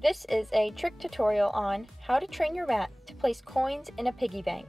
This is a trick tutorial on how to train your rat to place coins in a piggy bank.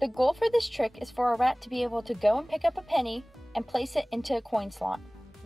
The goal for this trick is for a rat to be able to go and pick up a penny and place it into a coin slot.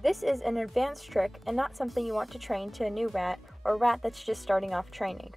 This is an advanced trick and not something you want to train to a new rat or rat that's just starting off training.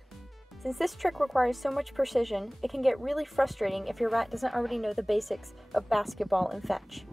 Since this trick requires so much precision, it can get really frustrating if your rat doesn't already know the basics of basketball and fetch.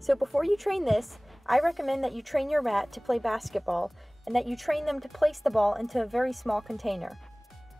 So before you train this, I recommend that you train your rat to play basketball and that you train them to place the ball into a very small container.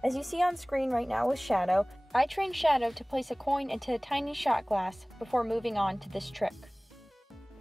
As you see on screen right now with Shadow, I train Shadow to place a coin into a tiny shot glass before moving on to this trick.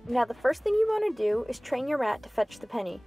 Now the first thing you want to do is train your rat to fetch the penny.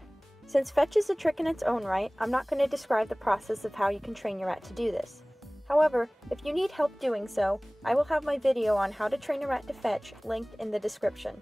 Since fetch is a trick in its own right, I'm not going to describe the process of how you can train your rat to do this. However, if you need help doing so, I will have my video on how to train a rat to fetch linked in the description.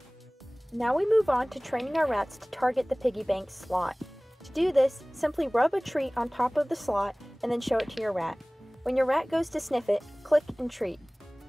Now we move on to training our rats to target the piggy bank slot. To do this, simply rub a treat on top of the slot and then show it to your rat. When your rat goes to sniff it, click and treat.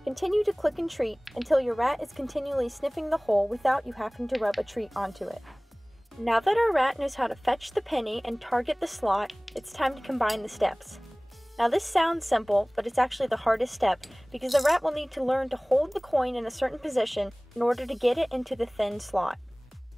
Continue to click and treat until your rat is continually sniffing the hole without you having to rub a treat onto it. Now that our rat knows how to fetch the penny and target the slot, it's time to combine the steps. Now this sounds simple, but it's actually the hardest step because the rat will need to learn to hold the coin in a certain position in order to get it into the thin slot.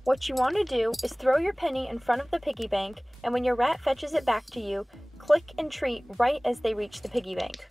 What you want to do is throw your penny in front of the piggy bank and when your rat fetches it back to you, click and treat right as they reach the piggy bank.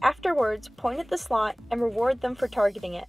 Afterwards, point at the slot and reward them for targeting it.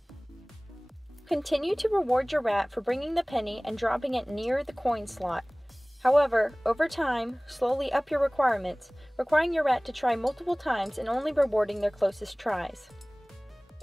Continue to reward your rat for bringing the penny and dropping it near the coin slot. However, over time, slowly up your requirements, requiring your rat to try multiple times and only rewarding their closest tries.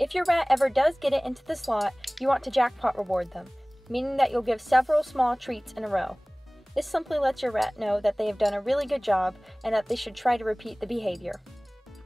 If your rat ever does get it into the slot, you want to jackpot reward them, meaning that you'll give several small treats in a row. This simply lets your rat know that they have done a really good job and that they should try to repeat the behavior.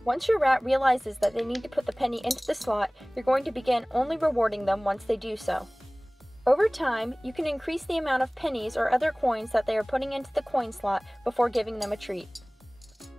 Once your rat realizes that they need to put the penny into the slot, you're going to begin only rewarding them once they do so. Over time, you can increase the amount of pennies or other coins that they are putting into the coin slot before giving them a treat.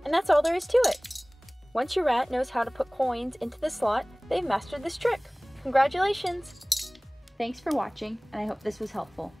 And that's all there is to it. Once your rat knows how to put coins into the slot, they've mastered this trick. Congratulations! Thanks for watching, and I hope this was helpful.